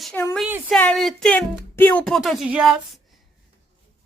arkadaşlar bugün servette bir pot atacağız.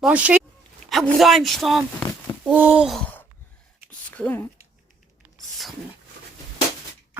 Lan şey... Ha buradaymış tamam. Oh. Sıkıyor mu? Sıkmıyor.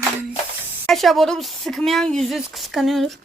Arkadaşlar bu arada bu sıkmayan yüzü kıskanıyordur.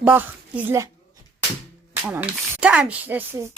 Bak izle. Anam. Tamam işte siz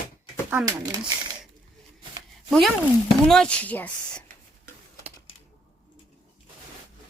anladınız. Bugün bunu açacağız.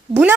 Bu ne?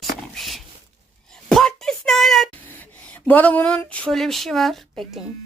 Bu arada bunun şöyle bir şey var. Bekleyin.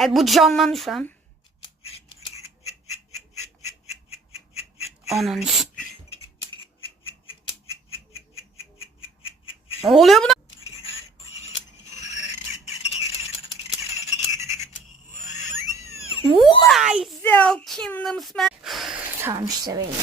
Evet bu canlandı şu an. Ananı Ne oluyor buna? Why so Kingdoms man? tamam işte beyler.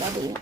Hadi.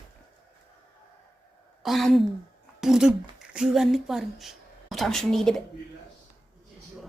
Anam burada güvenlik varmış. Tamam şimdi gidelim.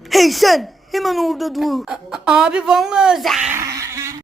Hey sen hemen orada dur. A- abi vallahi.